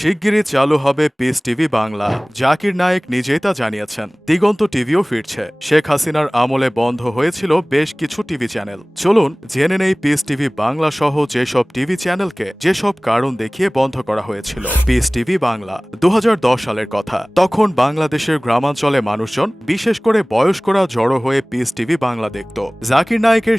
শিগগিরই চালু হবে পিস টিভি বাংলা। জাকির নায়েক নিজেই তা জানিয়েছেন। দিগন্ত টিভিও ফিরছে। শেখ হাসিনার আমলে বন্ধ হয়েছিল বেশ কিছু টিভি চ্যানেল। চলুন, জেনে নেই পিস টিভি বাংলা সহ যেসব টিভি চ্যানেলকে যেসব কারণ দেখিয়ে বন্ধ করা হয়েছিল। পিস টিভি বাংলা দু হাজার দশ সালের কথা। তখন বাংলাদেশের গ্রামাঞ্চলে মানুষজন, বিশেষ করে বয়স্করা জড়ো হয়ে পিস টিভি বাংলা দেখত। জাকির নায়েকের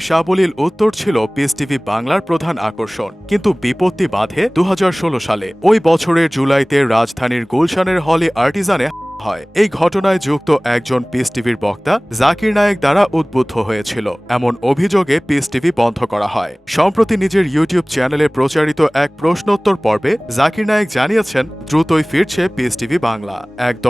সাবলীল উত্তর ছিল পিস টিভি বাংলার প্রধান আকর্ষণ। কিন্তু বিপত্তি বাধে দু হাজার ষোলো সালে। ওই বছরের জুলাইতে রাজধানীর গুলশানের হলে আর্টিজানে হয় এই ঘটনায় যুক্ত একজন পিস টিভির বক্তা জাকির নায়েক দ্বারা উদ্বুদ্ধ হয়েছিল। এমন অভিযোগে পিস টিভি বন্ধ করা হয়। সম্প্রতি নিজের ইউটিউব চ্যানেলে প্রচারিত এক প্রশ্নোত্তর পর্বে জাকির নায়েক জানিয়েছেন, দ্রুতই ফিরছে পিস টিভি বাংলা। এক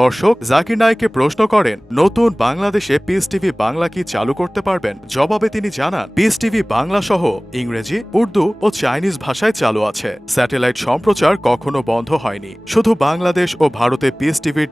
দর্শক জাকির নায়েককে প্রশ্ন করেন, নতুন বাংলাদেশে পিস টিভি বাংলা কি চালু করতে পারবেন? জবাবে তিনি জানান পিস টিভি বাংলা সহ ইংরেজি, উর্দু ও চাইনিজ ভাষায় চালু আছে। স্যাটেলাইট সম্প্রচার কখনো বন্ধ হয়নি। শুধু বাংলাদেশ ও ভারতে পিস টিভির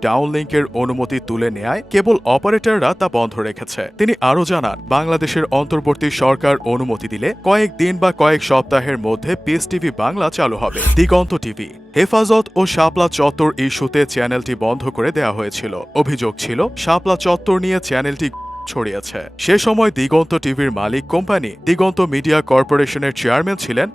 ডাউনলিংকের অনুমতি তুলে নেয় কেবল অপারেটররা তা বন্ধ রেখেছে। তিনি আরও জানান, বাংলাদেশের অন্তর্বর্তী সরকার অনুমতি দিলে কয়েক দিন বা কয়েক সপ্তাহের মধ্যে পিস টিভি বাংলা চালু হবে। দিগন্ত টিভি হেফাজত ও শাপলা চত্বর ইস্যুতে চ্যানেলটি বন্ধ করে দেয়া হয়েছিল। অভিযোগ ছিল, শাপলা চত্বর নিয়ে চ্যানেলটি ছড়িয়েছে। সে সময় দিগন্ত টিভির মালিক কোম্পানি, দিগন্ত মিডিয়া কর্পোরেশনের চেয়ারম্যান ছিলেন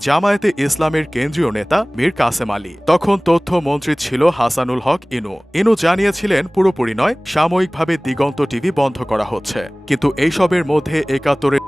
জামায়াতে ইসলামের কেন্দ্রীয় নেতা মীর কাসেম আলী। তখন তথ্য মন্ত্রী ছিল হাসানুল হক ইনু। ইনু জানিয়েছিলেন, পুরোপুরি নয়, সাময়িকভাবে দিগন্ত টিভি বন্ধ করা হচ্ছে। কিন্তু এইসবের মধ্যে একাত্তরের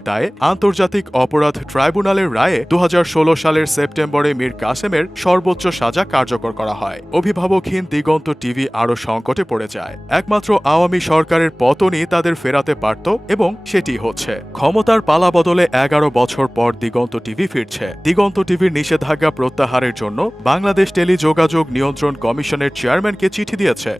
দায়ে আন্তর্জাতিক অপরাধ ট্রাইব্যুনালের রায়ে দু হাজার ষোলো সালের সেপ্টেম্বরে মীর কাসেমের সর্বোচ্চ সাজা কার্যকর করা হয়। অভিভাবকহীন দিগন্ত টিভি আরও সংকটে পড়ে যায়। একমাত্র আওয়ামী সরকারের পতনই তাদের ফেরাতে পারত এবং সেটি হচ্ছে। ক্ষমতার পালা বদলে এগারো বছর পর দিগন্ত টিভি ফিরছে। দিগন্ত টিভির নিষেধাজ্ঞা প্রত্যাহারের জন্য বাংলাদেশ টেলিযোগাযোগ নিয়ন্ত্রণ কমিশনের চেয়ারম্যানকে চিঠি দিয়েছে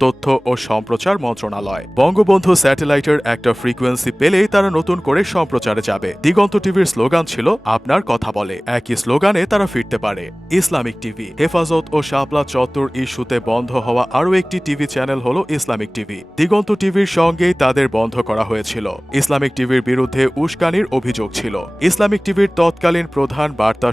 তথ্য ও সম্প্রচার মন্ত্রণালয়। বঙ্গবন্ধু স্যাটেলাইটের একটা ফ্রিকোয়েন্সি পেলেই তারা নতুন করে সম্প্রচারে যাবে। দিগন্ত টিভির স্লোগান ছিল, আপনার কথা বলে। একই স্লোগানে তারা ফিরতে পারে। Islamic TV. হেফাজত ও শাপলা চত্বর ইস্যুতে বন্ধ হওয়া আরও একটি টিভি চ্যানেল হল ইসলামিক টিভি। দিগন্ত টিভির সঙ্গেই তাদের বন্ধ করা হয়েছিল। ইসলামিক টিভির বিরুদ্ধে উস্কানির অভিযোগ ছিল। ইসলামিক টিভির তৎকালীন প্রধান বার্তা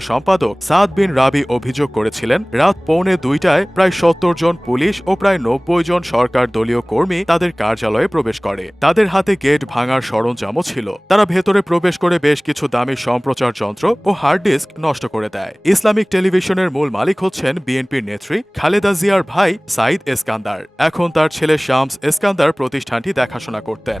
সম্পাদক সাদ বিন রাবি অভিযোগ করেছিলেন, রাত পৌনে দুইটায় প্রায় সত্তর জন পুলিশ ও প্রায় নব্বই জন সরকার দলীয় কর্মী তাদের কার্যালয়ে প্রবেশ করে। তাদের হাতে গেট ভাঙার সরঞ্জামও ছিল। তারা ভেতরে প্রবেশ করে বেশ কিছু দামি সম্প্রচার যন্ত্র ও হার্ড ডিস্ক নষ্ট করে দেয়। ইসলামিক টেলিভিশনের মূল মালিক হচ্ছেন বিএনপির নেত্রী খালেদা জিয়ার ভাই সাইদ এসকান্দার। এখন তার ছেলে শামস এসকান্দার প্রতিষ্ঠানটি দেখাশোনা করতেন।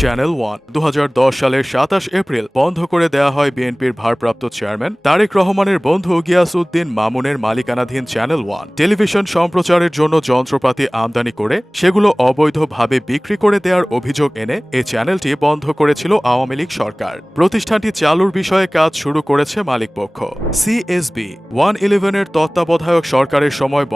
চ্যানেল ওয়ান দু হাজার দশ সালের সাতাশ এপ্রিল বন্ধ করে দেওয়া হয় বিএনপির ভারপ্রাপ্ত চেয়ারম্যান তারেক রহমানের বন্ধু গিয়াসউদ্দিন মামুনের মালিকানাধীন চ্যানেল ওয়ান টেলিভিশন সম্প্রচারের জন্য যন্ত্রপাতি আমদানি করে সেগুলো অবৈধভাবে বিক্রি করে দেওয়ার অভিযোগ এনে এই চ্যানেলটি বন্ধ করেছিল আওয়ামী লীগ সরকার। প্রতিষ্ঠানটি চালুর বিষয়ে কাজ শুরু করেছে মালিকপক্ষ। সিএসবি ওয়ান ইলেভেনের তত্ত্বাবধায়ক সরকারের সময়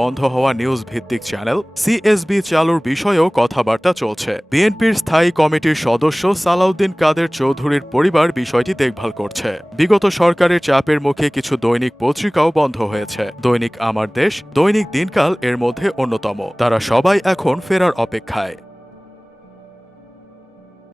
বন্ধ হওয়া নিউজ ভিত্তিক চ্যানেল সিএসবি চালুর বিষয়েও কথাবার্তা চলছে। বিএনপির স্থায়ী কমিটির সদস্য সালাউদ্দিন কাদের চৌধুরীর পরিবার বিষয়টি দেখভাল করছে। বিগত সরকারের চাপের মুখে কিছু দৈনিক পত্রিকাও বন্ধ হয়েছে। দৈনিক আমার দেশ, দৈনিক দিনকাল এর মধ্যে অন্যতম। তারা সবাই এখন ফেরার অপেক্ষায়।